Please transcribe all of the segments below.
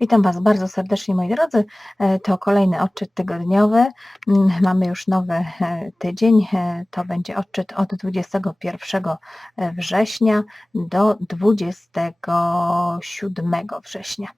Witam Was bardzo serdecznie moi drodzy. E, To kolejny odczyt tygodniowy. Mm, Mamy już nowy e, tydzień. E, To będzie odczyt od 21 września do 27 września.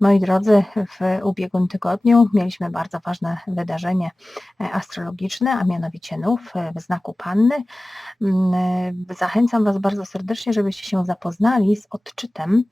Moi drodzy, w ubiegłym tygodniu mieliśmy bardzo ważne wydarzenie astrologiczne, a mianowicie nów w znaku Panny. Mm, Zachęcam Was bardzo serdecznie, żebyście się zapoznali z odczytem.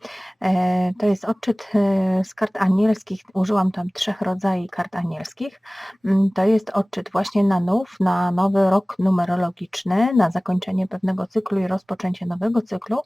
To jest odczyt e, z kart anielskich. Użyłam tam trzech rodzajów kart anielskich. Mm, To jest odczyt właśnie na nów, na nowy rok numerologiczny, na zakończenie pewnego cyklu i rozpoczęcie nowego cyklu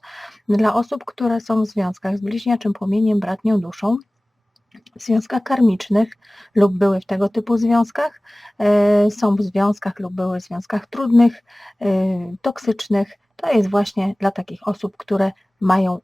dla osób, które są w związkach z bliźniaczym płomieniem, bratnią duszą, w związkach karmicznych lub były w tego typu związkach, e, są w związkach lub były w związkach trudnych, e, toksycznych. To jest właśnie dla takich osób, które mają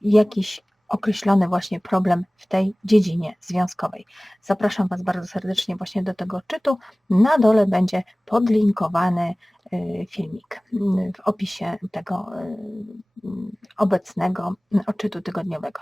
jakiś określony właśnie problem w tej dziedzinie związkowej. Zapraszam Was bardzo serdecznie właśnie do tego odczytu. Na dole będzie podlinkowany y, filmik y, w opisie tego y, obecnego odczytu tygodniowego.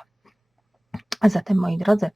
A zatem moi drodzy,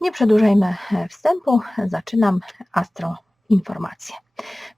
nie przedłużajmy e, wstępu, zaczynam astro informacje.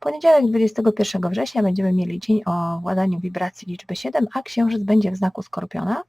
Poniedziałek 21 września będziemy mieli dzień o władaniu wibracji liczby 7, a księżyc będzie w znaku Skorpiona,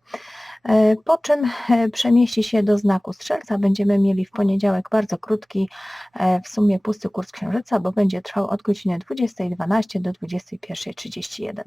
po czym e, przemieści się do znaku Strzelca. Będziemy mieli w poniedziałek bardzo krótki, e, w sumie pusty kurs księżyca, bo będzie trwał od godziny 20.12 do 21.31.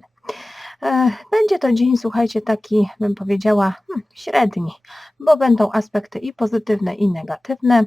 E, Będzie to dzień, słuchajcie, taki, bym powiedziała, hmm, średni, bo będą aspekty i pozytywne, i negatywne.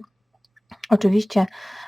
Oczywiście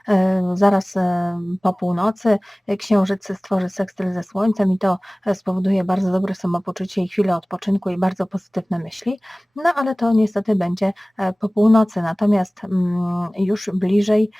e, zaraz e, po północy księżyc stworzy sekstyl ze Słońcem i to e, spowoduje bardzo dobre samopoczucie i chwilę odpoczynku i bardzo pozytywne myśli. No ale to niestety będzie po północy, natomiast mm, już bliżej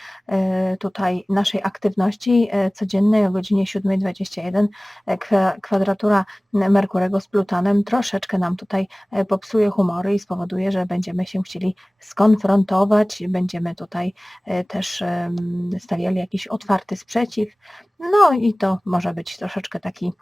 tutaj naszej aktywności codziennej o godzinie 7.21 e, kwa- kwadratura Merkurego z Plutanem troszeczkę nam tutaj popsuje humory i spowoduje, że będziemy się chcieli skonfrontować, będziemy tutaj też em, stawiali jakiś otwarty sprzeciw. No i to może być troszeczkę taki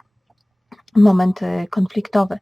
moment e, konfliktowy.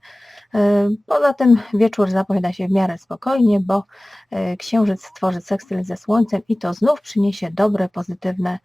E, Poza tym wieczór zapowiada się w miarę spokojnie, bo e, księżyc stworzy sekstyl ze słońcem i to znów przyniesie dobre, pozytywne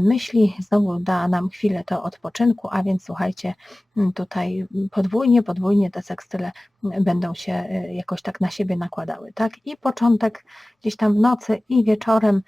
myśli, znowu da nam chwilę to odpoczynku, a więc słuchajcie, m, tutaj podwójnie, podwójnie te sekstyle będą się jakoś tak na siebie nakładały, tak? I początek gdzieś tam w nocy i wieczorem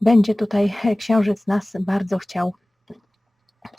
będzie tutaj księżyc nas bardzo chciał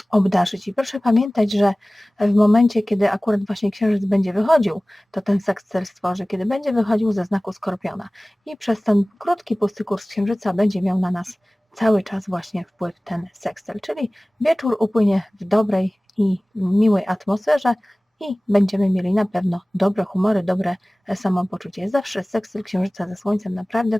obdarzyć. I proszę pamiętać, że w momencie, kiedy akurat właśnie księżyc będzie wychodził, to ten sekstyl stworzy, kiedy będzie wychodził ze znaku Skorpiona. I przez ten krótki, pusty kurs księżyca będzie miał na nas cały czas właśnie wpływ ten sekstyl. Czyli wieczór upłynie w dobrej i miłej atmosferze i będziemy mieli na pewno dobre humory, dobre e, samopoczucie. Zawsze sekstyl księżyca ze słońcem naprawdę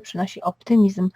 przynosi optymizm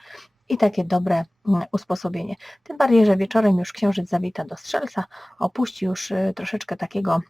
i takie dobre mm, usposobienie. Tym bardziej, że wieczorem już księżyc zawita do strzelca, opuści już y, troszeczkę takiego,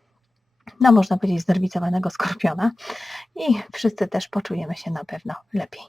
no można powiedzieć, znerwicowanego skorpiona i wszyscy też poczujemy się na pewno lepiej.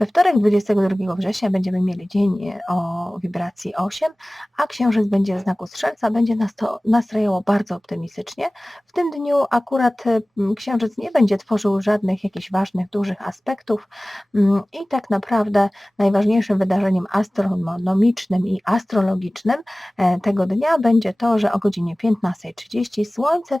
We wtorek 22 września będziemy mieli dzień y, o wibracji 8, a księżyc będzie w znaku strzelca, będzie nas to nastrojało bardzo optymistycznie. W tym dniu akurat m, księżyc nie będzie tworzył żadnych jakichś ważnych, dużych aspektów mm, i tak naprawdę najważniejszym wydarzeniem astronomicznym i astrologicznym e, tego dnia będzie to, że o godzinie 15.30 Słońce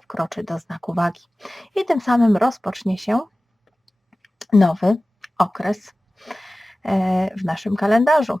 wkroczy do znaku wagi. I tym samym rozpocznie się nowy okres e, w naszym kalendarzu.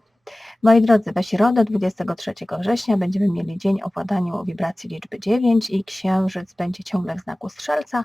Moi drodzy, we środę 23 września będziemy mieli dzień o władaniu wibracji liczby 9 i księżyc będzie ciągle w znaku strzelca,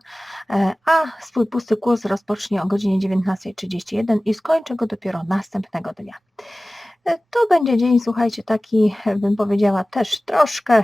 e, a swój pusty kurs rozpocznie o godzinie 19.31 i skończy go dopiero następnego dnia. E, To będzie dzień, słuchajcie, taki, bym powiedziała, też troszkę,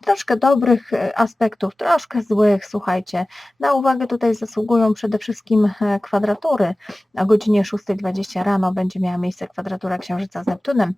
troszkę dobrych e, aspektów, troszkę złych, słuchajcie. Na uwagę tutaj zasługują przede wszystkim e, kwadratury. O godzinie 6.20 rano będzie miała miejsce kwadratura Księżyca z Neptunem.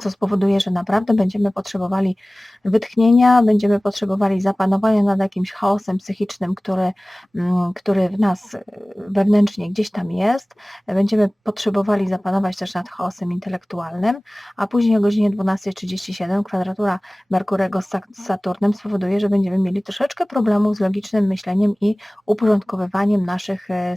Co spowoduje, że naprawdę będziemy potrzebowali wytchnienia, będziemy potrzebowali zapanowania nad jakimś chaosem psychicznym, który, mm, który w nas y, wewnętrznie gdzieś tam jest. Będziemy potrzebowali zapanować też nad chaosem intelektualnym, a później o godzinie 12.37 kwadratura Merkurego z Saturnem spowoduje, że będziemy mieli troszeczkę problemów z logicznym myśleniem i uporządkowywaniem naszych e,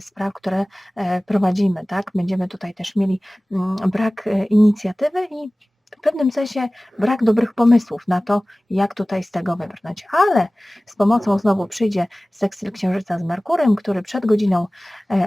spraw, które e, prowadzimy. Tak? Będziemy tutaj też mieli mm, brak e, inicjatywy i w pewnym sensie brak dobrych pomysłów na to, jak tutaj z tego wybrnąć. Ale z pomocą znowu przyjdzie sekstyl Księżyca z Merkurem, który przed godziną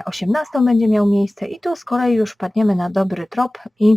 18 e, będzie miał miejsce i tu z kolei już wpadniemy na dobry trop i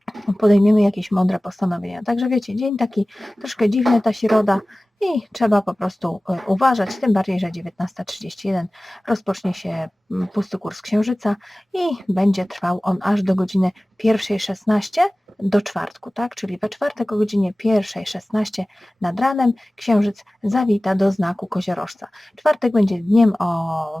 podejmiemy jakieś mądre postanowienia. Także wiecie, dzień taki troszkę dziwny ta środa i trzeba po prostu e, uważać, tym bardziej, że 19.31 rozpocznie się pusty kurs Księżyca i będzie trwał on aż do godziny 1.16 do czwartku, tak? Czyli we czwartek o godzinie 1.16 nad ranem Księżyc zawita do znaku koziorożca. Czwartek będzie dniem o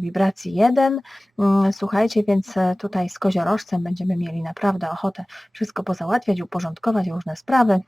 wibracji 1. Mm, słuchajcie, więc e, tutaj z koziorożcem będziemy mieli naprawdę ochotę wszystko pozałatwiać, uporządkować różne sprawy.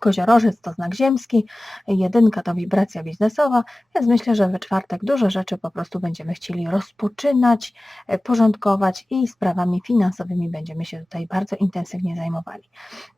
Koziorożec to znak ziemski, jedynka to wibracja biznesowa, więc myślę, że we czwartek dużo rzeczy po prostu będziemy chcieli rozpoczynać, e, porządkować i sprawami finansowymi będziemy się tutaj bardzo intensywnie zajmowali.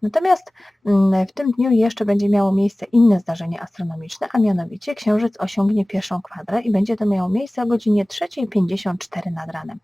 Natomiast mm, w tym dniu jeszcze będzie miało miejsce inne zdarzenie astronomiczne, a mianowicie Księżyc osiągnie pierwszą kwadrę i będzie to miało miejsce o godzinie 3.54 nad ranem.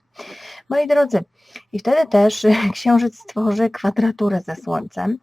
Moi drodzy, i wtedy też Księżyc stworzy kwadraturę ze Słońcem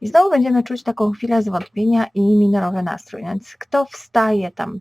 i znowu będziemy czuć taką chwilę zwątpienia i minorowy nastrój. Więc kto wstaje tam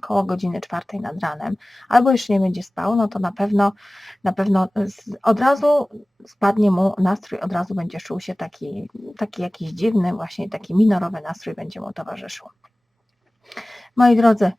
koło godziny czwartej nad ranem, albo jeszcze nie będzie spał, no to na pewno, na pewno od razu spadnie mu nastrój, od razu będzie czuł się taki, taki jakiś dziwny, właśnie taki minorowy nastrój będzie mu towarzyszył. Moi drodzy,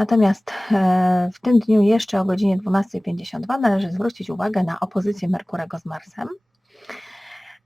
Natomiast e, w tym dniu jeszcze o godzinie 12.52 należy zwrócić uwagę na opozycję Merkurego z Marsem.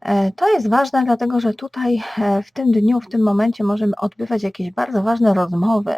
E, to jest ważne, dlatego że tutaj e, w tym dniu, w tym momencie możemy odbywać jakieś bardzo ważne rozmowy,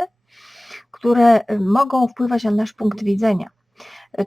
które mogą wpływać na nasz punkt widzenia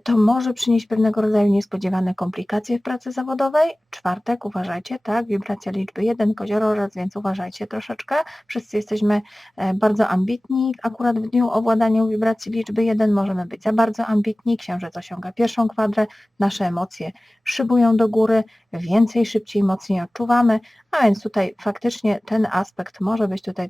to może przynieść pewnego rodzaju niespodziewane komplikacje w pracy zawodowej. Czwartek, uważajcie, tak, wibracja liczby 1, koziorożec, więc uważajcie troszeczkę. Wszyscy jesteśmy e, bardzo ambitni. Akurat w dniu o władaniu wibracji liczby 1 możemy być za bardzo ambitni. Księżyc osiąga pierwszą kwadrę, nasze emocje szybują do góry, więcej, szybciej, mocniej odczuwamy, a więc tutaj faktycznie ten aspekt może być tutaj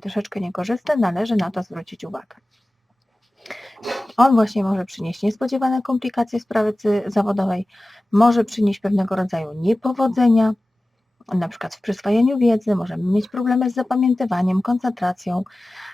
troszeczkę niekorzystny, należy na to zwrócić uwagę. On właśnie może przynieść niespodziewane komplikacje w pracy zawodowej, może przynieść pewnego rodzaju niepowodzenia, na przykład w przyswajaniu wiedzy, możemy mieć problemy z zapamiętywaniem, koncentracją,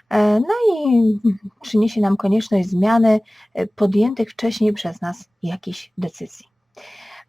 e, no i przyniesie nam konieczność zmiany e, podjętych wcześniej przez nas jakichś decyzji.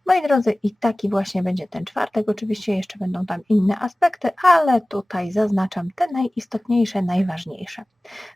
Moi drodzy, i taki właśnie będzie ten czwartek. Oczywiście jeszcze będą tam inne aspekty, ale tutaj zaznaczam te najistotniejsze, najważniejsze.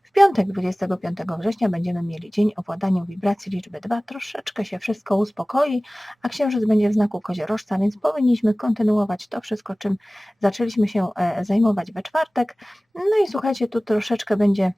W piątek 25 września będziemy mieli dzień o władaniu wibracji liczby 2. Troszeczkę się wszystko uspokoi, a księżyc będzie w znaku koziorożca, więc powinniśmy kontynuować to wszystko, czym zaczęliśmy się e, zajmować we czwartek. No i słuchajcie, tu troszeczkę będzie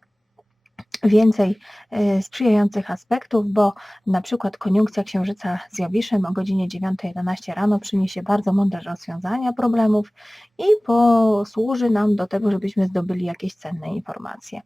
więcej e, sprzyjających aspektów, bo na przykład koniunkcja Księżyca z Jowiszem o godzinie 9.11 rano przyniesie bardzo mądre rozwiązania problemów i posłuży nam do tego, żebyśmy zdobyli jakieś cenne informacje.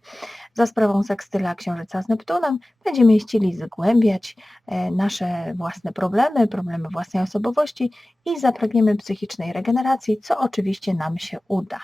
Za sprawą sekstyla Księżyca z Neptunem będziemy chcieli zgłębiać e, nasze własne problemy, problemy własnej osobowości i zapragniemy psychicznej regeneracji, co oczywiście nam się uda.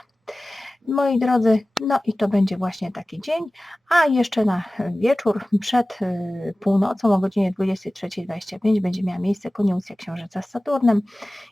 Moi drodzy, no i to będzie właśnie taki dzień, a jeszcze na wieczór przed y, północą o godzinie 23.25 będzie miała miejsce koniunkcja Księżyca z Saturnem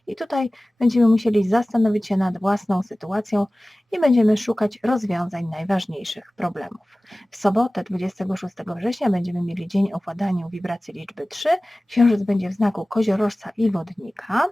i tutaj będziemy musieli zastanowić się nad własną sytuacją i będziemy szukać rozwiązań najważniejszych problemów. W sobotę 26 września będziemy mieli dzień o władaniu wibracji liczby 3. Księżyc będzie w znaku koziorożca i wodnika.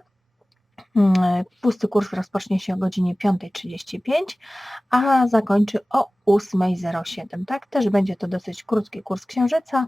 Mm, pusty kurs rozpocznie się o godzinie 5.35, a zakończy o 8.07, tak? Też będzie to dosyć krótki kurs księżyca,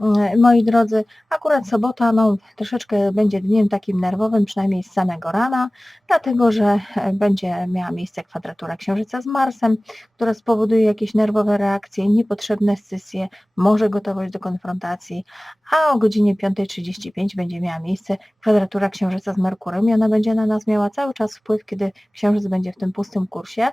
mm, moi drodzy. Akurat sobota, no, troszeczkę będzie dniem takim nerwowym, przynajmniej z samego rana, dlatego, że e, będzie miała miejsce kwadratura księżyca z Marsem, która spowoduje jakieś nerwowe reakcje, niepotrzebne scysje, może gotowość do konfrontacji, a o godzinie 5.35 będzie miała miejsce kwadratura księżyca z Merkurem i ona będzie na nas miała cały czas wpływ, kiedy księżyc będzie w tym pustym kursie,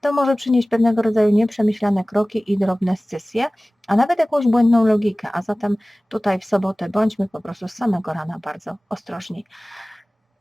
to może przynieść pewnego rodzaju nieprzemyślane kroki i drobne scysje, a nawet jakąś błędną logikę, a zatem tutaj w sobotę bądźmy po prostu z samego rana bardzo ostrożni.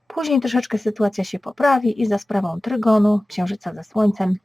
Później troszeczkę sytuacja się poprawi i za sprawą trygonu, księżyca ze słońcem,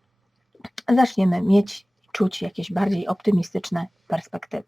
zaczniemy mieć, czuć jakieś bardziej optymistyczne perspektywy.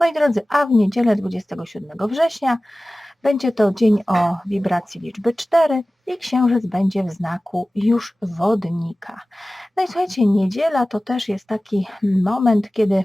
Moi drodzy, a w niedzielę 27 września będzie to dzień o wibracji liczby 4 i księżyc będzie w znaku już wodnika. No i słuchajcie, niedziela to też jest taki moment, kiedy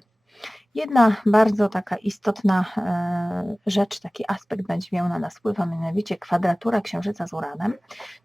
Jedna bardzo taka istotna e, rzecz, taki aspekt będzie miał na nas wpływ, a mianowicie kwadratura Księżyca z Uranem,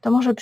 to może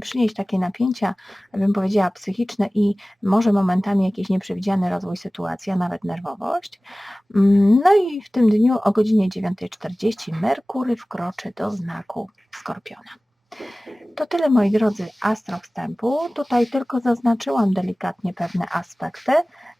przynieść takie napięcia, bym powiedziała, psychiczne i może momentami jakiś nieprzewidziany rozwój sytuacji, a nawet nerwowość. Mm, no i w tym dniu o godzinie 9.40 Merkury wkroczy do znaku Skorpiona. To tyle moi drodzy astro wstępu. Tutaj tylko zaznaczyłam delikatnie pewne aspekty,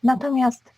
natomiast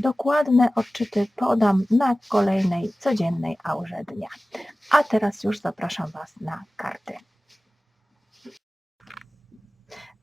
dokładne odczyty podam na kolejnej codziennej aurze dnia. A teraz już zapraszam Was na karty.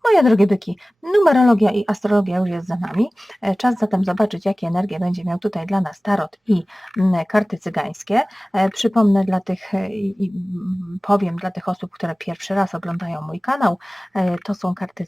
Moje drogie byki, numerologia i astrologia już jest za nami. E, czas zatem zobaczyć, jakie energie będzie miał tutaj dla nas tarot i mm, karty cygańskie. E, przypomnę dla tych e, i powiem dla tych osób, które pierwszy raz oglądają mój kanał, to są karty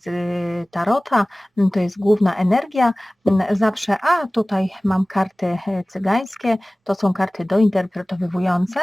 tarota, mm, to jest główna energia mm, zawsze, a tutaj mam karty cygańskie, to są karty dointerpretowywujące,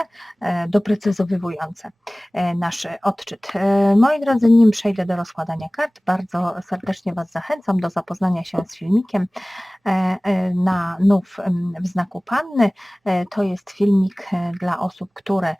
doprecyzowywujące nasz odczyt. Moi drodzy, nim przejdę do rozkładania kart, bardzo serdecznie Was zachęcam do zapoznania się z filmikiem e, e, na NUF w znaku Panny. E, to jest filmik dla osób, które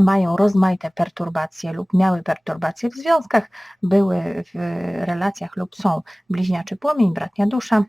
mają rozmaite perturbacje lub miały perturbacje w związkach, były w relacjach lub są bliźniaczy płomień, bratnia dusza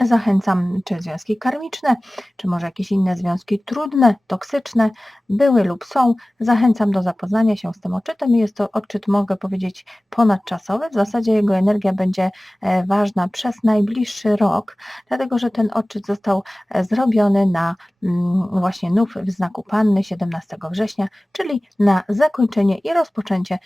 Zachęcam, czy związki karmiczne, czy może jakieś inne związki trudne, toksyczne, były lub są. Zachęcam do zapoznania się z tym odczytem. Jest to odczyt, mogę powiedzieć, ponadczasowy. W zasadzie jego energia będzie e, ważna przez najbliższy rok, dlatego że ten odczyt został e, zrobiony na mm, właśnie nów w znaku Panny 17 września, czyli na zakończenie i rozpoczęcie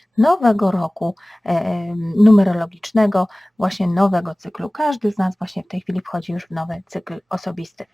nowego roku e, numerologicznego, właśnie nowego cyklu. Każdy z nas właśnie w tej chwili wchodzi już w nowy cykl osobisty.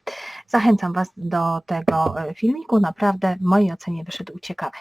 Zachęcam Was do tego e, filmiku, naprawdę w mojej ocenie wyszedł ciekawy.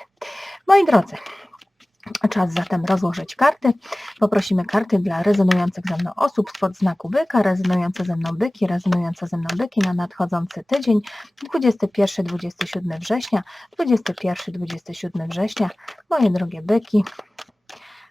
Moi drodzy, Czas zatem rozłożyć karty. Poprosimy karty dla rezonujących ze mną osób spod znaku byka, rezonujące ze mną byki, rezonujące ze mną byki na nadchodzący tydzień 21-27 września, 21-27 września. Moje drogie byki,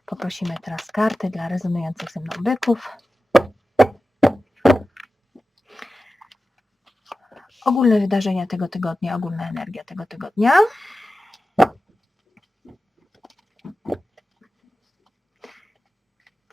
poprosimy teraz karty dla rezonujących ze mną byków. Ogólne wydarzenia tego tygodnia, ogólna energia tego tygodnia.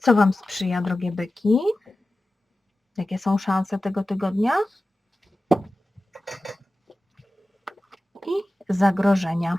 Co Wam sprzyja, drogie byki? Jakie są szanse tego tygodnia? I zagrożenia.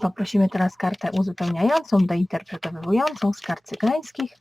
Poprosimy teraz kartę uzupełniającą, deinterpretowującą z kart cygańskich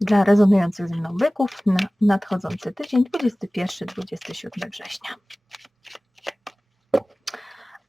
dla rezonujących ze mną byków na nadchodzący tydzień 21-27 września.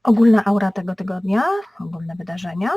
Ogólna aura tego tygodnia, ogólne wydarzenia,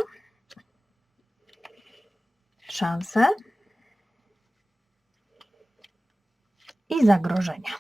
szanse i zagrożenia.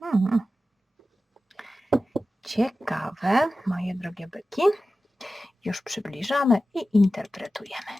Hmm. Ciekawe, moje drogie byki. Już przybliżamy i interpretujemy.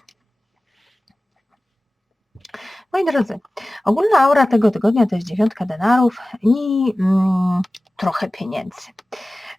Moi drodzy, Ogólna aura tego tygodnia to jest dziewiątka denarów i mm, trochę pieniędzy.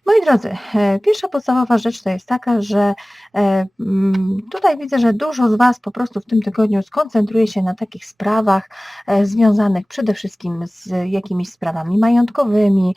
Moi drodzy, e, pierwsza podstawowa rzecz to jest taka, że e, mm, tutaj widzę, że dużo z Was po prostu w tym tygodniu skoncentruje się na takich sprawach e, związanych przede wszystkim z jakimiś sprawami majątkowymi,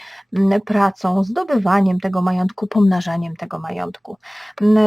pracą, zdobywaniem tego majątku, pomnażaniem tego majątku.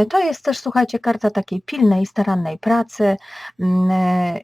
To jest też, słuchajcie, karta takiej pilnej, starannej pracy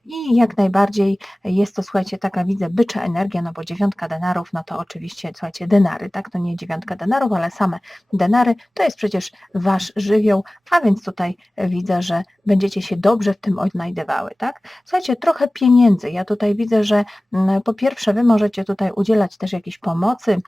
i jak najbardziej jest to, słuchajcie, taka widzę bycza energia, no bo dziewiątka denarów, no to oczywiście, słuchajcie, denary, tak, to nie dziewiątka denarów, ale sam same denary, to jest przecież Wasz żywioł, a więc tutaj widzę, że będziecie się dobrze w tym odnajdywały, tak? Słuchajcie, trochę pieniędzy. Ja tutaj widzę, że mm, po pierwsze Wy możecie tutaj udzielać też jakiejś pomocy,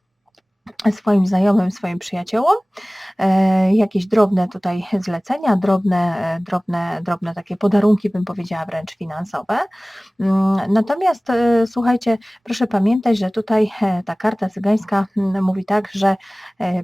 swoim znajomym, swoim przyjaciołom, e, jakieś drobne tutaj zlecenia, drobne, e, drobne, drobne takie podarunki, bym powiedziała wręcz finansowe. Mm, natomiast e, słuchajcie, proszę pamiętać, że tutaj ta karta cygańska mm, mówi tak, że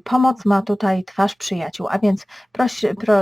pomoc ma tutaj twarz przyjaciół, a więc proś, pro,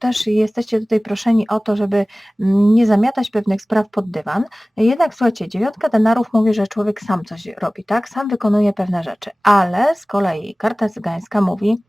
też jesteście tutaj proszeni o to, żeby mm, nie zamiatać pewnych spraw pod dywan. Jednak słuchajcie, dziewiątka denarów mówi, że człowiek sam coś robi, tak? Sam wykonuje pewne rzeczy, ale z kolei karta cygańska mówi,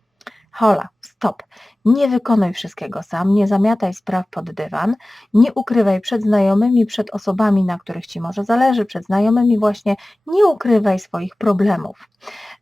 hola, stop, nie wykonuj wszystkiego sam, nie zamiataj spraw pod dywan, nie ukrywaj przed znajomymi, przed osobami, na których Ci może zależy, przed znajomymi właśnie, nie ukrywaj swoich problemów,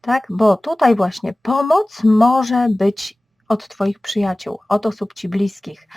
tak, bo tutaj właśnie pomoc może być od Twoich przyjaciół, od osób Ci bliskich,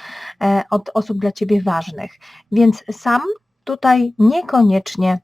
e, od osób dla Ciebie ważnych, więc sam tutaj niekoniecznie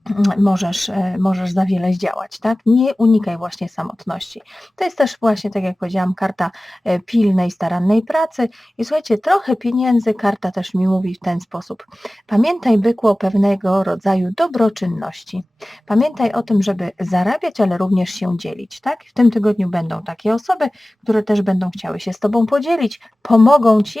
możesz, e, możesz za wiele zdziałać, tak? Nie unikaj właśnie samotności. To jest też właśnie, tak jak powiedziałam, karta e, pilnej, starannej pracy i słuchajcie, trochę pieniędzy karta też mi mówi w ten sposób. Pamiętaj, bykło, pewnego rodzaju dobroczynności. Pamiętaj o tym, żeby zarabiać, ale również się dzielić, tak? W tym tygodniu będą takie osoby, które też będą chciały się z Tobą podzielić, pomogą Ci,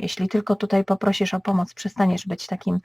jeśli tylko tutaj poprosisz o pomoc, przestaniesz być takim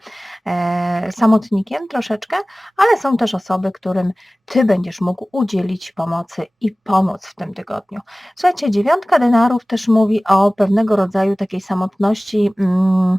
e, samotnikiem troszeczkę, ale są też osoby, którym Ty będziesz mógł udzielić pomocy i pomóc w tym tygodniu. Słuchajcie, dziewiątka denarów też mówi o pewnego rodzaju takiej samotności, mm,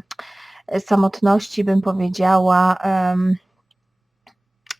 samotności bym powiedziała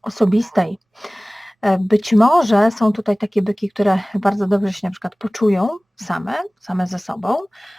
osobistej. E, być może są tutaj takie byki, które bardzo dobrze się na przykład poczują same, same ze sobą,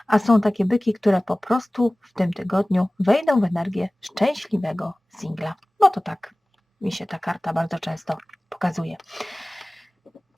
a są takie byki, które po prostu w tym tygodniu wejdą w energię szczęśliwego singla. Bo to tak mi się ta karta bardzo często pokazuje.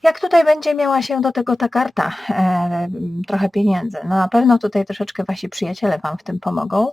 Jak tutaj będzie miała się do tego ta karta? E, trochę pieniędzy. No na pewno tutaj troszeczkę wasi przyjaciele Wam w tym pomogą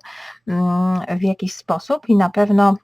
mm, w jakiś sposób i na pewno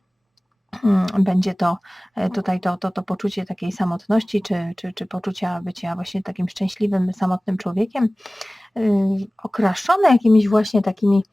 będzie to e, tutaj to, to, to poczucie takiej samotności, czy, czy, czy poczucia bycia właśnie takim szczęśliwym, samotnym człowiekiem, y, okraszone jakimiś właśnie takimi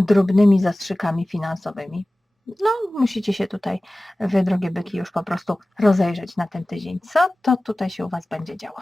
drobnymi zastrzykami finansowymi. No, musicie się tutaj, wy drogie byki, już po prostu rozejrzeć na ten tydzień, co to tutaj się u Was będzie działo.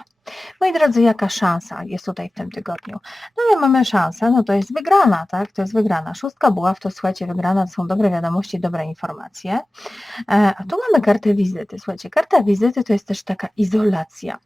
Moi drodzy, jaka szansa jest tutaj w tym tygodniu? No my mamy szansę, no to jest wygrana, tak? To jest wygrana. Szóstka buław, to słuchajcie, wygrana to są dobre wiadomości, dobre informacje. E, a tu mamy kartę wizyty. Słuchajcie, karta wizyty to jest też taka izolacja.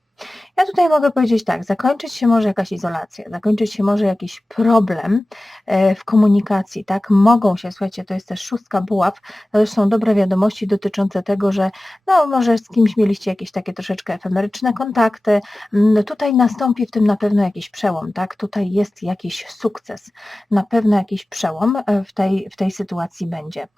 Ja tutaj mogę powiedzieć tak, zakończyć się może jakaś izolacja, zakończyć się może jakiś problem e, w komunikacji, tak? Mogą się, słuchajcie, to jest też szóstka buław, to też są dobre wiadomości dotyczące tego, że no może z kimś mieliście jakieś takie troszeczkę efemeryczne kontakty, mm, tutaj nastąpi w tym na pewno jakiś przełom, tak? Tutaj jest jakiś sukces, na pewno jakiś przełom e, w tej, w tej sytuacji będzie.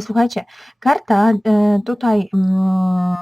Słuchajcie, karta e, tutaj mm,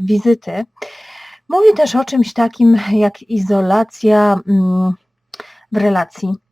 wizyty Mówi też o czymś takim jak izolacja mm, w relacji.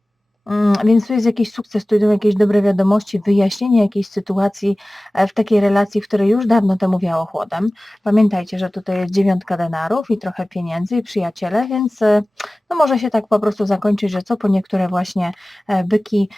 Mm, więc tu jest jakiś sukces, tu idą jakieś dobre wiadomości, wyjaśnienie jakiejś sytuacji e, w takiej relacji, w której już dawno temu wiało chłodem. Pamiętajcie, że tutaj jest dziewiątka denarów i trochę pieniędzy i przyjaciele, więc e, no może się tak po prostu zakończyć, że co po niektóre właśnie e, byki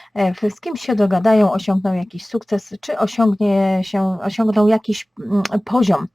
z kimś się dogadają, osiągną jakiś sukces, czy osiągnie się, osiągną jakiś mm, poziom,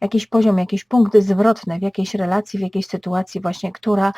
jakiś poziom, jakiś punkt zwrotny w jakiejś relacji, w jakiejś sytuacji właśnie, która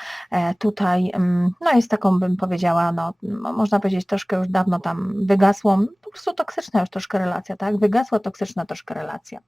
tutaj mm, no jest taką, bym powiedziała, no można powiedzieć, troszkę już dawno tam wygasło, po prostu toksyczna już troszkę relacja, tak? Wygasła toksyczna troszkę relacja.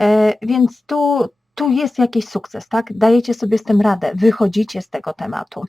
E, więc tu, tu jest jakiś sukces, tak? Dajecie sobie z tym radę, wychodzicie z tego tematu.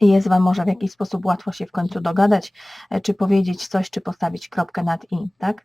jest Wam może w jakiś sposób łatwo się w końcu dogadać, e, czy powiedzieć coś, czy postawić kropkę nad i, tak?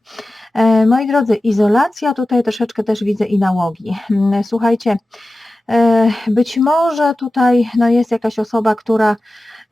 E, moi drodzy, izolacja tutaj troszeczkę też widzę i nałogi. Mm, Słuchajcie, być może tutaj no, jest jakaś osoba, która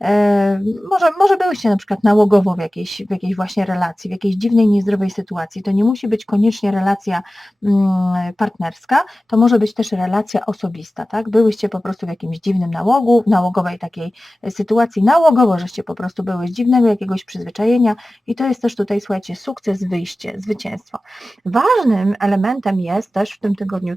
E, może, może byłyście na przykład nałogowo w jakiejś, w jakiejś właśnie relacji, w jakiejś dziwnej, niezdrowej sytuacji. To nie musi być koniecznie relacja mm, partnerska, to może być też relacja osobista, tak? Byłyście po prostu w jakimś dziwnym nałogu, nałogowej takiej sytuacji, nałogowo, żeście po prostu były z dziwnego jakiegoś przyzwyczajenia i to jest też tutaj, słuchajcie, sukces, wyjście, zwycięstwo. Ważnym elementem jest też w tym tygodniu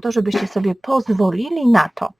to, żebyście sobie pozwolili na to,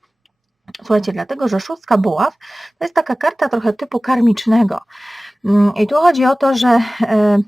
Słuchajcie, dlatego, że szóstka buław to jest taka karta trochę typu karmicznego. Mm, I tu chodzi o to, że e,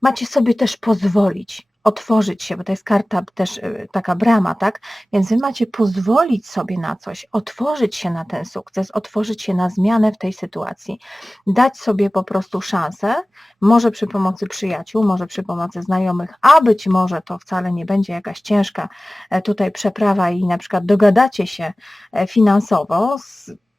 macie sobie też pozwolić otworzyć się, bo to jest karta też y, taka brama, tak? Więc wy macie pozwolić sobie na coś, otworzyć się na ten sukces, otworzyć się na zmianę w tej sytuacji, dać sobie po prostu szansę, może przy pomocy przyjaciół, może przy pomocy znajomych, a być może to wcale nie będzie jakaś ciężka e, tutaj przeprawa i na przykład dogadacie się e, finansowo z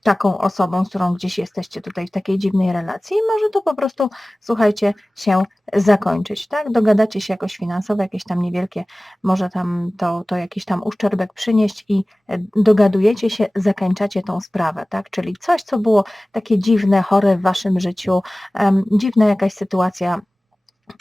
taką osobą, z którą gdzieś jesteście tutaj w takiej dziwnej relacji i może to po prostu, słuchajcie, się zakończyć, tak? Dogadacie się jakoś finansowo, jakieś tam niewielkie, może tam to, to jakiś tam uszczerbek przynieść i e, dogadujecie się, zakończacie tą sprawę, tak? Czyli coś, co było takie dziwne, chore w waszym życiu, um, dziwna jakaś sytuacja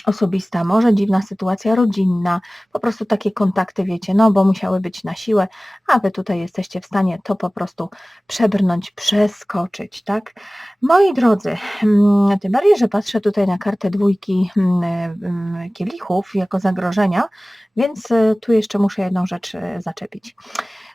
osobista, może dziwna sytuacja rodzinna, po prostu takie kontakty, wiecie, no bo musiały być na siłę, a wy tutaj jesteście w stanie to po prostu przebrnąć, przeskoczyć, tak? Moi drodzy, mm, tym bardziej, że patrzę tutaj na kartę dwójki mm, mm, kielichów jako zagrożenia, więc y, tu jeszcze muszę jedną rzecz y, zaczepić.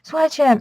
Słuchajcie,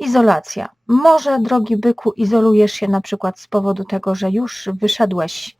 Izolacja. Może, drogi byku, izolujesz się na przykład z powodu tego, że już wyszedłeś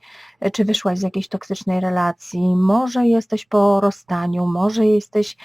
czy wyszłaś z jakiejś toksycznej relacji, może jesteś po rozstaniu, może jesteś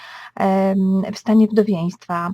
w stanie wdowieństwa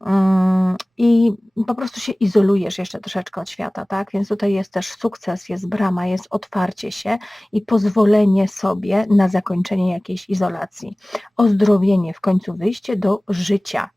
mm, i po prostu się izolujesz jeszcze troszeczkę od świata, tak? Więc tutaj jest też sukces, jest brama, jest otwarcie się i pozwolenie sobie na zakończenie jakiejś izolacji. Ozdrowienie, w końcu wyjście do życia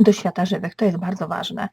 do świata żywych. To jest bardzo ważne.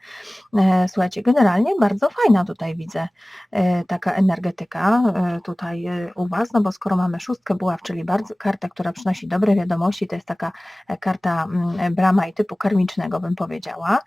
E, słuchajcie, generalnie bardzo fajna tutaj widzę e, taka energetyka e, tutaj u Was, no bo skoro mamy szóstkę buław, czyli bardzo kartę, która przynosi dobre wiadomości, to jest taka karta mm, brama i typu karmicznego, bym powiedziała,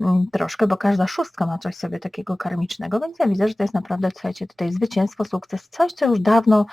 mm, troszkę, bo każda szóstka ma coś sobie takiego karmicznego, więc ja widzę, że to jest naprawdę, słuchajcie, tutaj zwycięstwo, sukces, coś, co już dawno,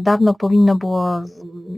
dawno powinno było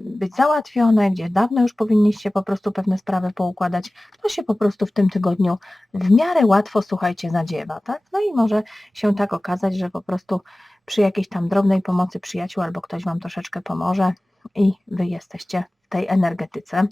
być załatwione, gdzie dawno już powinniście po prostu pewne sprawy poukładać, to się po prostu w tym tygodniu w miarę łatwo, słuchajcie, zadziewa, tak? No i może się tak okazać, że po prostu przy jakiejś tam drobnej pomocy przyjaciół albo ktoś Wam troszeczkę pomoże i Wy jesteście w tej energetyce,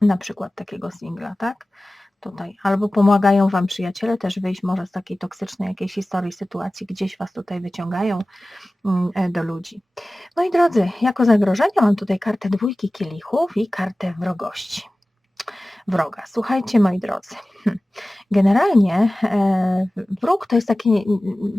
na przykład takiego singla, tak? Tutaj. Albo pomagają Wam przyjaciele też wyjść może z takiej toksycznej jakiejś historii, sytuacji, gdzieś Was tutaj wyciągają mm, e, do ludzi. Moi drodzy, jako zagrożenie mam tutaj kartę dwójki kielichów i kartę wrogości wroga. Słuchajcie, moi drodzy, generalnie e, wróg to jest taki,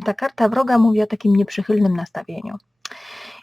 ta karta wroga mówi o takim nieprzychylnym nastawieniu.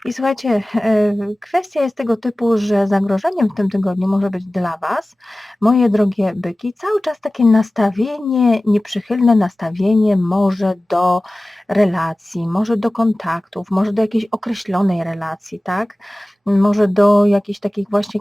I słuchajcie, e, kwestia jest tego typu, że zagrożeniem w tym tygodniu może być dla Was, moje drogie byki, cały czas takie nastawienie, nieprzychylne nastawienie może do relacji, może do kontaktów, może do jakiejś określonej relacji, tak? Może do jakichś takich właśnie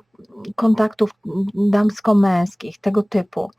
kontaktów damsko-męskich, tego typu.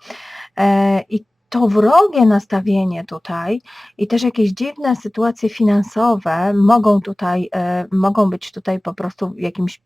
E, I to wrogie nastawienie tutaj i też jakieś dziwne sytuacje finansowe mogą tutaj, e, mogą być tutaj po prostu jakimś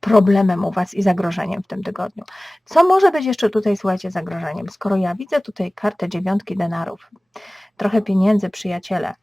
problemem u Was i zagrożeniem w tym tygodniu. Co może być jeszcze tutaj, słuchajcie, zagrożeniem? Skoro ja widzę tutaj kartę dziewiątki denarów, trochę pieniędzy, przyjaciele,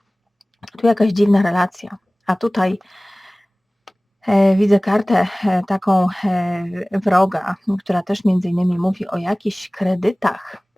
tu jakaś dziwna relacja, a tutaj e, widzę kartę e, taką wroga, która też między innymi mówi o jakichś kredytach,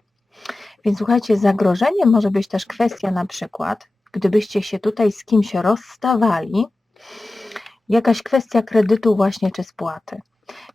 więc słuchajcie, zagrożeniem może być też kwestia na przykład, gdybyście się tutaj z kimś rozstawali, jakaś kwestia kredytu właśnie czy spłaty.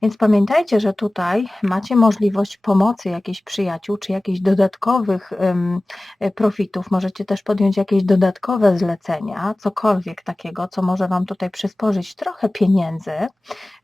Więc pamiętajcie, że tutaj macie możliwość pomocy jakichś przyjaciół, czy jakichś dodatkowych ym, e, profitów. Możecie też podjąć jakieś dodatkowe zlecenia, cokolwiek takiego, co może Wam tutaj przysporzyć trochę pieniędzy,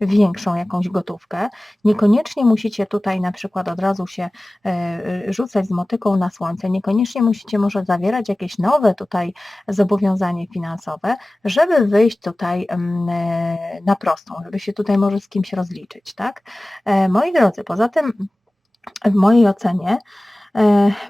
większą jakąś gotówkę. Niekoniecznie musicie tutaj na przykład od razu się y, rzucać z motyką na słońce, niekoniecznie musicie może zawierać jakieś nowe tutaj zobowiązanie finansowe, żeby wyjść tutaj na prostą, żeby się tutaj może z kimś rozliczyć, tak? E, moi drodzy, poza tym w mojej ocenie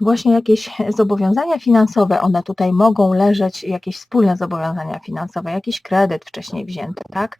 właśnie jakieś zobowiązania finansowe, one tutaj mogą leżeć, jakieś wspólne zobowiązania finansowe, jakiś kredyt wcześniej wzięty, tak?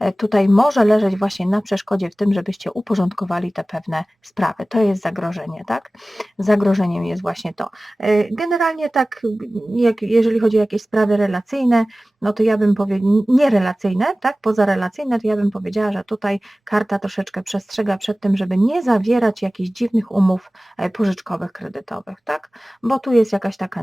E, tutaj może leżeć właśnie na przeszkodzie w tym, żebyście uporządkowali te pewne sprawy. To jest zagrożenie, tak? Zagrożeniem jest właśnie to. E, generalnie tak, jak, jeżeli chodzi o jakieś sprawy relacyjne, no to ja bym powiedziała, nierelacyjne, tak? Pozarelacyjne, to ja bym powiedziała, że tutaj karta troszeczkę przestrzega przed tym, żeby nie zawierać jakichś dziwnych umów pożyczkowych kredytowych, tak? Bo tu jest jakaś taka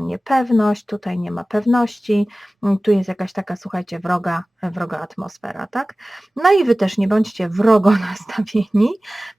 niepewność, tutaj nie ma pewności, mm, tu jest jakaś taka, słuchajcie, wroga, wroga atmosfera, tak? No i wy też nie bądźcie wrogo nastawieni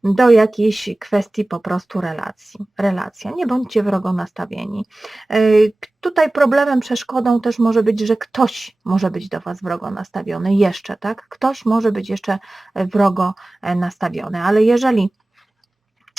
do jakiejś kwestii po prostu relacji. Relacja, nie bądźcie wrogo nastawieni. Y, tutaj problemem, przeszkodą też może być, że ktoś może być do Was wrogo nastawiony jeszcze, tak? Ktoś może być jeszcze wrogo e, nastawiony, ale jeżeli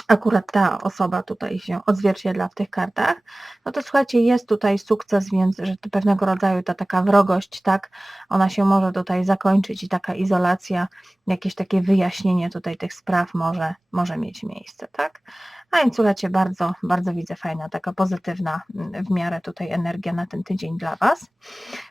akurat ta osoba tutaj się odzwierciedla w tych kartach, no to słuchajcie, jest tutaj sukces, więc że to pewnego rodzaju ta taka wrogość, tak, ona się może tutaj zakończyć i taka izolacja, jakieś takie wyjaśnienie tutaj tych spraw może, może mieć miejsce, tak. A więc słuchajcie, bardzo, bardzo widzę fajna, taka pozytywna mm, w miarę tutaj energia na ten tydzień dla Was.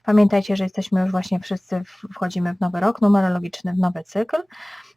Pamiętajcie, że jesteśmy już właśnie wszyscy, wchodzimy w nowy rok numerologiczny, w nowy cykl.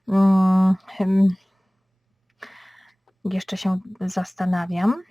Hmm jeszcze się zastanawiam.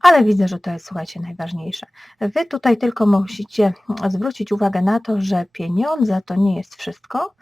Ale widzę, że to jest, słuchajcie, najważniejsze. Wy tutaj tylko musicie zwrócić uwagę na to, że pieniądze to nie jest wszystko.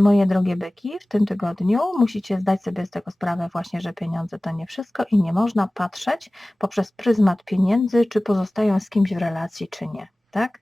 Moje drogie byki, w tym tygodniu musicie zdać sobie z tego sprawę właśnie, że pieniądze to nie wszystko i nie można patrzeć poprzez pryzmat pieniędzy, czy pozostają z kimś w relacji, czy nie. Tak?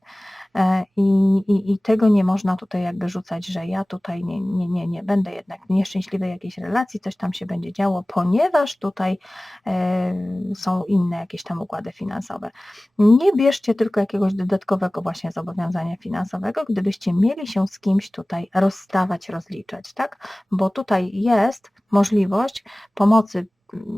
E, I, i, I, tego nie można tutaj jakby rzucać, że ja tutaj nie, nie, nie, nie będę jednak nieszczęśliwej jakiejś relacji, coś tam się będzie działo, ponieważ tutaj e, są inne jakieś tam układy finansowe. Nie bierzcie tylko jakiegoś dodatkowego właśnie zobowiązania finansowego, gdybyście mieli się z kimś tutaj rozstawać, rozliczać, tak? Bo tutaj jest możliwość pomocy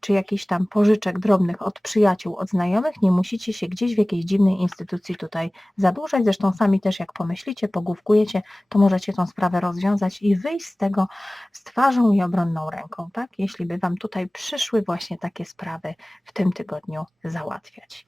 czy jakichś tam pożyczek drobnych od przyjaciół, od znajomych, nie musicie się gdzieś w jakiejś dziwnej instytucji tutaj zadłużać. Zresztą sami też jak pomyślicie, pogłówkujecie, to możecie tą sprawę rozwiązać i wyjść z tego z twarzą i obronną ręką, tak? Jeśli by Wam tutaj przyszły właśnie takie sprawy w tym tygodniu załatwiać.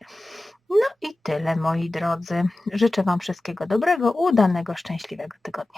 No i tyle moi drodzy. Życzę Wam wszystkiego dobrego, udanego, szczęśliwego tygodnia.